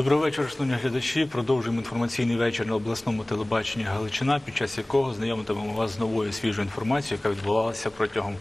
Доброго вечора, шановні глядачі. Продовжуємо інформаційний вечір на обласному телебаченні Галичина, під час якого знайомитимемо вас з новою свіжою інформацією, яка відбувалася протягом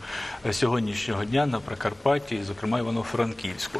е, сьогоднішнього дня на Прикарпатті, зокрема Івано-Франківську.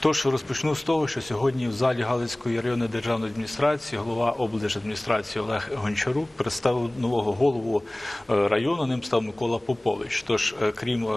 Тож розпочну з того, що сьогодні в залі Галицької районної державної адміністрації голова облдержадміністрації Олег Гончарук представив нового голову е, району. Ним став Микола Попович. Тож, е, крім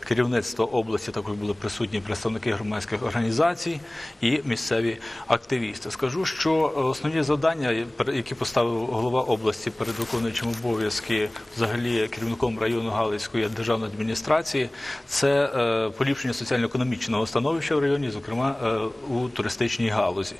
керівництва області, також були присутні представники громадських організацій і місцеві активісти. Скажу, що е, основні завдання, які поставив голова області перед виконуючим обов'язки, взагалі керівником району Галицької державної адміністрації, це е, поліпшення соціально-економічного становища в районі, зокрема е, у туристичній галузі.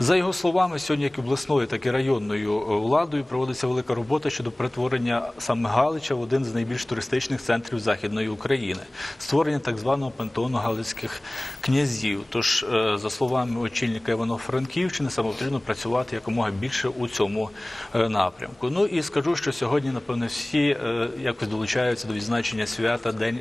За його словами, сьогодні як обласною, так і районною е, владою проводиться велика робота щодо перетворення саме Галича в один з найбільш туристичних центрів Західної України, створення так званого пантеону Галицьких князів. Тож, е, за словами очільника Івано-Франківщини, саме потрібно працювати якомога більше у цьому е, напрямку. Ну і скажу, що сьогодні, напевно, всі е, якось долучаються до відзначення свята День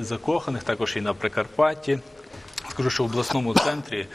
закоханих, також і на Прикарпатті. Скажу, що в обласному центрі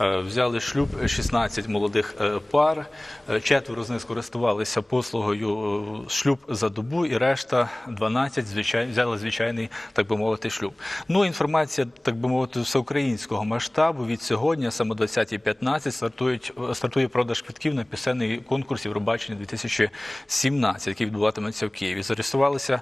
е, взяли шлюб 16 молодих е, пар. Е, Четверо з них скористувалися послугою шлюб за добу, і решта 12 звичай, взяли звичайний, так би мовити, шлюб. Ну, інформація, так би мовити, всеукраїнського масштабу. Від сьогодні, саме 20.15, стартують стартує продаж квитків на пісенний конкурс Євробачення 2017, який відбуватиметься в Києві. Зареєструвалися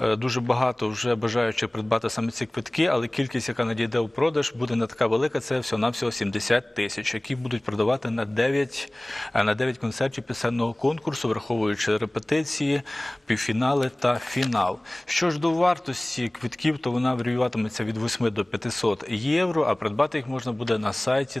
дуже багато вже бажаючих придбати саме ці квитки, але кількість, яка надійде у продаж, буде не така велика. Це всього навсього 70 тисяч, які будуть продавати на 9, е, на 9 концертів пісенного конкурсу, враховуючи репетиції, півфінали та фінал. Що ж до вартості квитків, то вона варіюватиметься від 8 до 500 євро, а придбати їх можна буде на сайті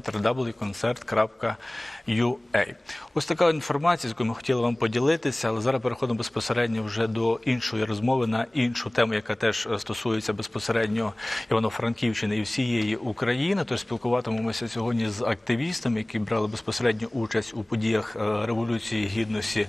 www.concert.ua. Ось така інформація, з якою ми хотіли вам поділитися, але зараз переходимо безпосередньо вже до іншої розмови на іншу тему, яка теж е, стосується безпосередньо Івано-Франківщини і всієї України. Тож спілкуватимемося сьогодні з активістами, які брали безпосередню участь у подіях е, революції гідності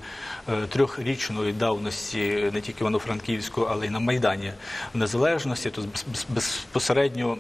е, трьохрічної давності не тільки Івано-Франківську, але й на Майдані Незалежності. Без- безпосередньо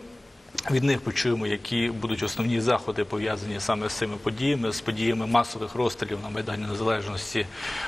від них почуємо, які будуть основні заходи пов'язані саме з цими подіями, з подіями масових розстрілів на Майдані Незалежності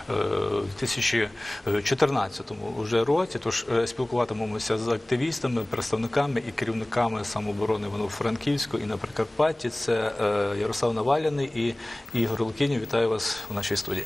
е, у 2014 уже році. Тож е, спілкуватимемося з активістами, представниками і керівниками самооборони Івано-Франківського і на Прикарпатті. Це е, Ярослав Наваляний і Ігор Лукінів. Вітаю вас в нашій студії.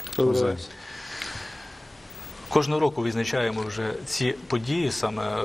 Кожного року відзначаємо вже ці події, саме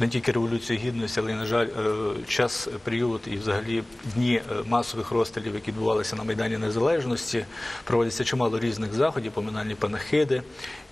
не тільки Революцію Гідності, але й, на жаль, е, час, період і взагалі дні е, масових розстрілів, які відбувалися на Майдані Незалежності. Проводяться чимало різних заходів, поминальні панахиди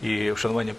і вшанування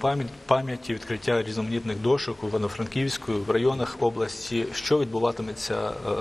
пам'яті, відкриття різноманітних дошок у Івано-Франківську, в районах області. Що відбуватиметься е,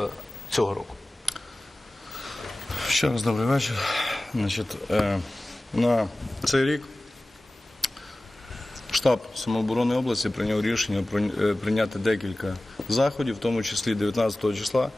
цього року? Ще раз добрий вечір. Значить, е, на цей рік штаб самооборони області прийняв рішення е, прийняти декілька заходів, в тому числі 19 числа.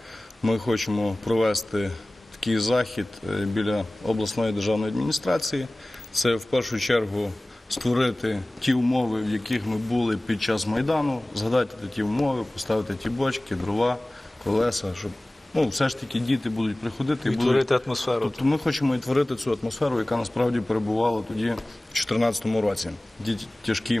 Ми хочемо провести такий захід е, біля обласної державної адміністрації. Це в першу чергу створити ті умови, в яких ми були під час майдану, згадати ті умови, поставити ті бочки, дрова, колеса, щоб ну все ж таки діти будуть приходити і будуть Відтворити атмосферу. Тобто ми хочемо відтворити цю атмосферу, яка насправді перебувала тоді, в 2014 році, ті тяжкі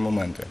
моменти.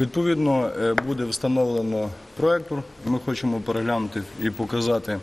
Відповідно, е, буде встановлено проектор. Ми хочемо переглянути і показати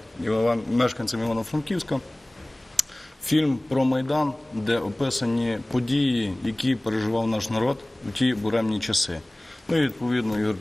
мешканцям Івано-Франківська фільм про Майдан, де описані події, які переживав наш народ у ті буремні часи. Ну і відповідно Ігор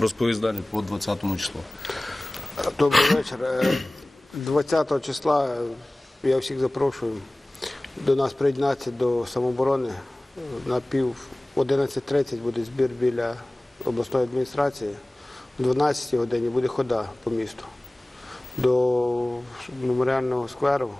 розповість далі по 20 числу. Добрий вечір. Е, 20 числа е, я всіх запрошую до нас приєднатися до самооборони. Е, На пів 11.30 буде збір біля обласної адміністрації. О 12 годині буде хода по місту до меморіального скверу,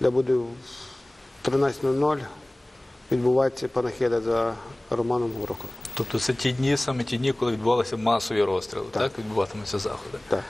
де буде в 13.00 відбуватися панахида за Романом Гороком. Тобто це ті дні, саме ті дні, коли відбувалися масові розстріли, так, Так. відбуватимуться заходи. Так.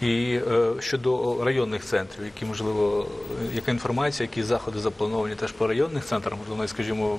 І е, щодо районних центрів, які можливо, яка інформація, які заходи заплановані теж по районних центрах, можливо, скажімо,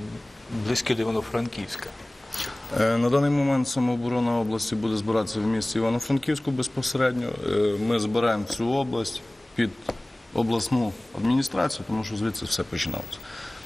близькі до Івано-Франківська. Е, На даний момент самооборона області буде збиратися в місті Івано-Франківську безпосередньо. Е, Ми збираємо цю область під обласну адміністрацію, тому що звідси все починалося.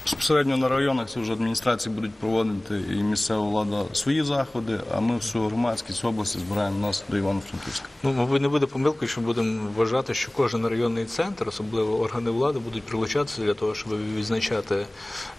Безпосередньо на районах ці вже адміністрації будуть проводити і місцева влада свої заходи, а ми всю громадськість області збираємо нас до Івано-Франківська. Ну, мабуть, не буде помилкою, що будемо вважати, що кожен районний центр, особливо органи влади, будуть прилучатися для того, щоб відзначати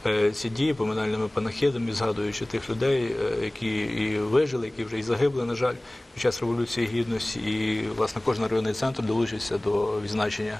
е, ці дії поминальними панахидами, згадуючи тих людей, е, які і вижили, які вже і загибли, на жаль, під час революції гідності. І власне кожен районний центр долучиться до відзначення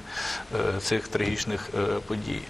е, цих трагічних подій.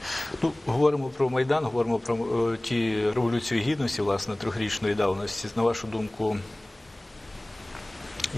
Ну, говоримо про майдан, говоримо про е, ті революцію гідності, власне, трьохрічної давності. На вашу думку,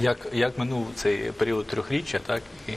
як, минув цей період трьохріччя, так і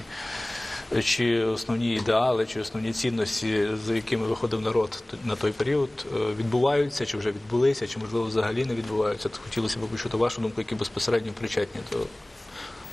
чи основні ідеали, чи основні цінності, за якими виходив народ на той період, е, відбуваються, чи вже відбулися, чи можливо взагалі не відбуваються? От Хотілося б почути вашу думку, які безпосередньо причетні до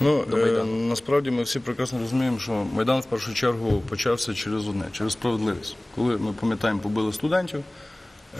Ну До е, насправді ми всі прекрасно розуміємо, що майдан в першу чергу почався через одне, через справедливість. Коли ми пам'ятаємо, побили студентів.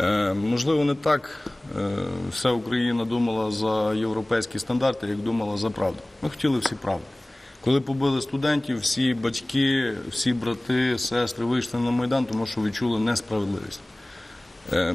Е, можливо, не так е, вся Україна думала за європейські стандарти, як думала за правду. Ми хотіли всі правди. Коли побили студентів, всі батьки, всі брати, сестри вийшли на майдан, тому що відчули несправедливість. Е,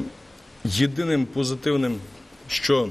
єдиним позитивним, що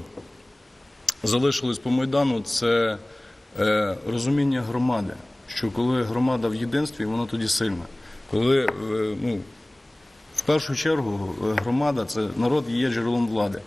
залишилось по Майдану, це розуміння громади. Що коли громада в єдинстві, вона тоді сильна. Коли е, ну, в першу чергу е, громада це народ є джерелом влади.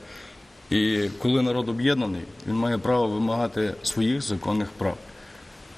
І коли народ об'єднаний, він має право вимагати своїх законних прав.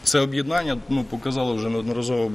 Це об'єднання ну, показало вже неодноразово.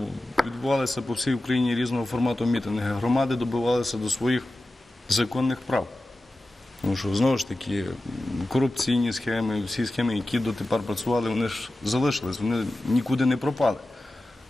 Відбувалися по всій Україні різного формату мітинги. Громади добивалися до своїх законних прав. Тому що знову ж таки корупційні схеми, всі схеми, які дотепер працювали, вони ж залишились, вони нікуди не пропали.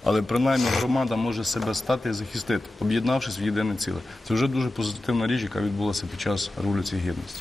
Але принаймні громада може себе стати і захистити, об'єднавшись в єдине ціле. Це вже дуже позитивна річ, яка відбулася під час Революції Гідності.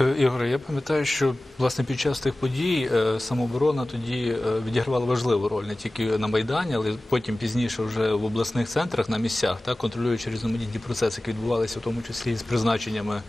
Е, Ігоре, я пам'ятаю, що власне під час тих подій е, самооборона тоді е, відігравала важливу роль не тільки на Майдані, але потім пізніше вже в обласних центрах на місцях, так, контролюючи різноманітні процеси, які відбувалися, в тому числі з призначеннями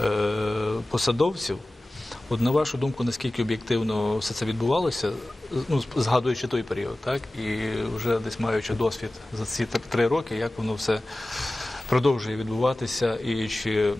е, посадовців. От на вашу думку, наскільки об'єктивно все це відбувалося, ну згадуючи той період, так і вже десь маючи досвід за ці три роки, як воно все продовжує відбуватися, і чи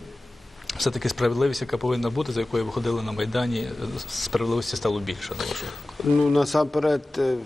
все-таки справедливість, яка повинна бути, за якою ви ходили на Майдані, справедливості стало більше, на вашу? Ну, насамперед, е,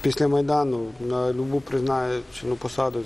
після Майдану на любу призначену посаду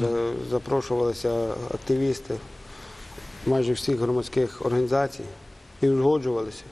запрошувалися активісти майже всіх громадських організацій і узгоджувалися.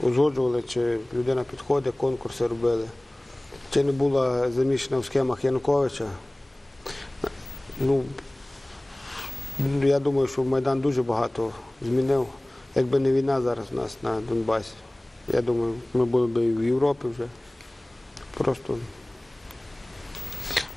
Узгоджували, чи людина підходить, конкурси робили. Чи не була заміщена в схемах Януковича. Ну, я думаю, що Майдан дуже багато змінив. Якби не війна зараз у нас на Донбасі, я думаю, ми були б і в Європі вже. Просто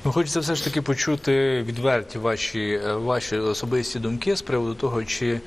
Ну, хочеться все ж таки почути відверті ваші, е, ваші особисті думки з приводу того, чи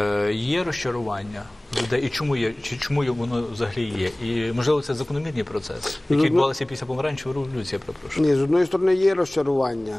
е, є розчарування людей і чому є, чи чому воно взагалі є. І можливо це закономірні процеси, які Ну, ну- відбувалися після помаранчевої революції, я перепрошую. ні, з одної сторони є розчарування,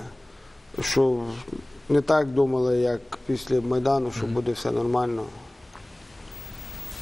що не так думали, як після Майдану, що буде все нормально.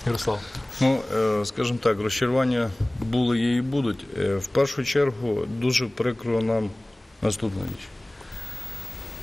Ярослав. Ну, е, скажімо так, розчарування були є і будуть. Е, В першу чергу дуже прикро нам наступна річ.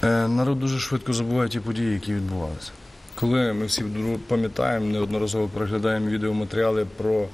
Е, Народ дуже швидко забуває ті події, які відбувалися. Коли ми всі пам'ятаємо, неодноразово переглядаємо відеоматеріали про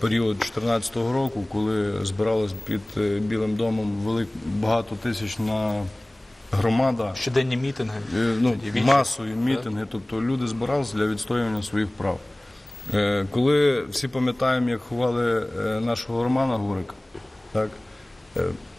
період 2014 року, коли збиралась під Білим домом велик, багатотисячна громада. Щоденні мітинги. Е, ну, масові мітинги, тобто люди збиралися для відстоювання своїх прав. Е, Коли всі пам'ятаємо, як ховали е, нашого Романа Гурика, так,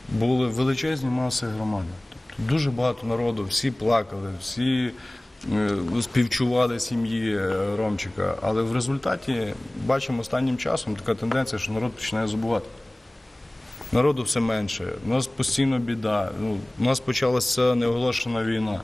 були величезні маси громади. Тобто дуже багато народу, всі плакали, всі співчували сім'ї Ромчика. Але в результаті бачимо останнім часом така тенденція, що народ починає забувати. Народу все менше, у нас постійно біда. Ну, у нас почалася неоголошена війна,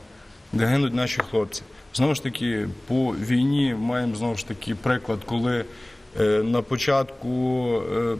де гинуть наші хлопці. Знову ж таки, по війні маємо знову ж таки приклад, коли е, на початку, е,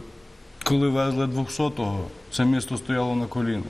коли везли 200-го, це місто стояло на колінах.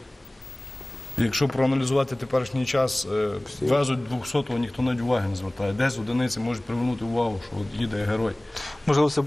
Якщо проаналізувати теперішній час, е, везуть 200-го, ніхто навіть уваги не звертає. Десь одиниці можуть привернути увагу, що от їде герой. Можливо, це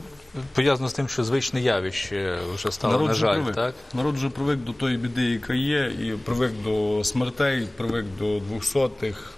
пов'язано з тим, що звичне явище вже стало, на жаль, привик. так? Народ вже привик до тої біди, яка є, і привик до смертей, привик до двохсотих.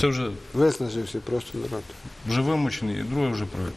Це вже, Виснажився просто народ. вже вимучений, і друге вже привик.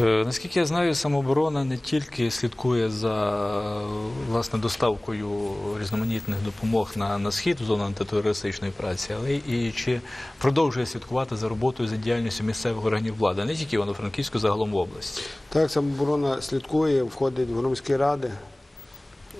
Е, Наскільки я знаю, самооборона не тільки слідкує за е, власне доставкою різноманітних допомог на, на схід в зону антитерористичної праці, але і чи продовжує слідкувати за роботою за діяльністю місцевих органів влади, не тільки Івано-Франківську, загалом в області. Так самооборона слідкує, входить в громадські ради,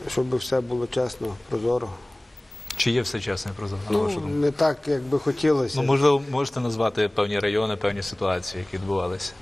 щоб все було чесно, прозоро. Чи є все чесно про на Ну, не так, як би хотілося. Ну, можливо, можете назвати певні райони, певні ситуації, які відбувалися.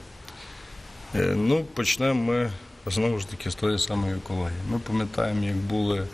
Е, Ну, почнемо ми знову ж таки з тої самої екології. Ми пам'ятаємо, як були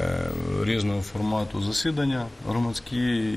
е, різного формату засідання громадські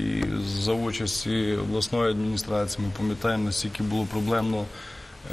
за участі обласної адміністрації. Ми пам'ятаємо, наскільки було проблемно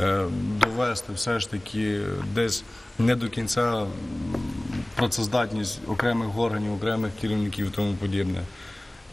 е, довести все ж таки десь не до кінця працездатність окремих органів, окремих керівників і тому подібне.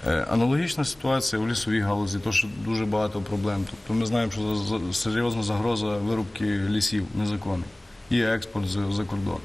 Е, Аналогічна ситуація у лісовій галузі, то що дуже багато проблем. Тобто ми знаємо, що серйозна загроза вирубки лісів незаконний і експорт за, кордон.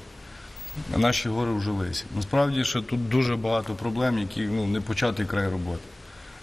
Наші гори вжилися. Насправді, що тут дуже багато проблем, які ну, не початий край роботи.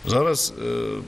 Зараз е, в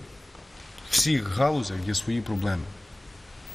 всіх галузях є свої проблеми.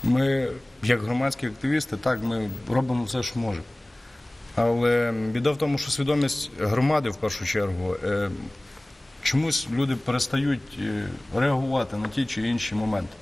Ми, як громадські активісти, так, ми робимо все, що можемо. Але біда в тому, що свідомість громади в першу чергу. е, чомусь люди перестають е, реагувати на ті чи інші моменти.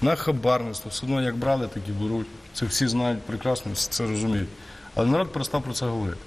На хабарництво, все одно як брали, так і беруть. Це всі знають прекрасно, всі це розуміють. Але народ перестав про це говорити.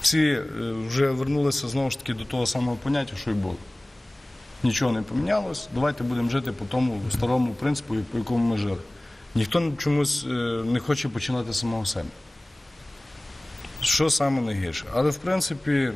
Всі е, вже вернулися знову ж таки до того самого поняття, що й було. Нічого не помінялось, давайте будемо жити по тому старому принципу, по якому ми жили. Ніхто чомусь е, не хоче починати самого себе. Що саме найгірше? Але в принципі,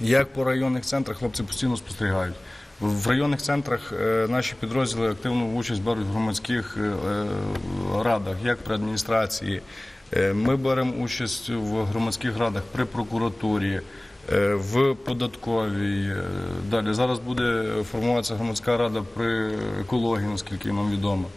як по районних центрах хлопці постійно спостерігають. В районних центрах е, наші підрозділи активну участь беруть в громадських е, е, радах, як при адміністрації. Ми беремо участь в громадських радах при прокуратурі, в податковій. Далі зараз буде формуватися громадська рада при екології, наскільки нам відомо.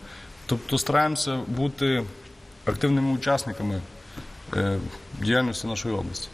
Тобто стараємося бути активними учасниками діяльності нашої області.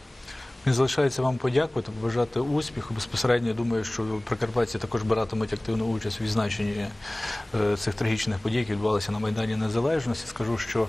Мені залишається вам подякувати, побажати успіху. Безпосередньо я думаю, що прикарпатці також братимуть активну участь у відзначенні е, цих трагічних подій, які відбувалися на Майдані Незалежності. Скажу, що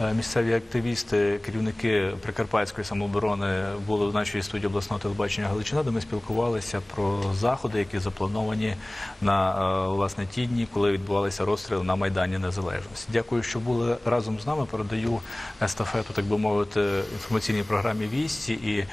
е, місцеві активісти, керівники Прикарпатської самооборони були в нашій студії обласного телебачення Галичина, де ми спілкувалися про заходи, які заплановані на е, власне ті дні, коли відбувалися розстріли на Майдані Незалежності. Дякую, що були разом з нами. Передаю естафету, так би мовити, інформаційній програмі Вісті і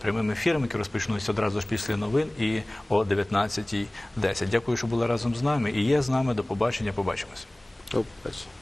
прямим ефіром, які розпочнуться одразу ж після новин і о 19.10. Дякую, що були разом з нами і є з нами. До побачення. Побачимось. До побачення.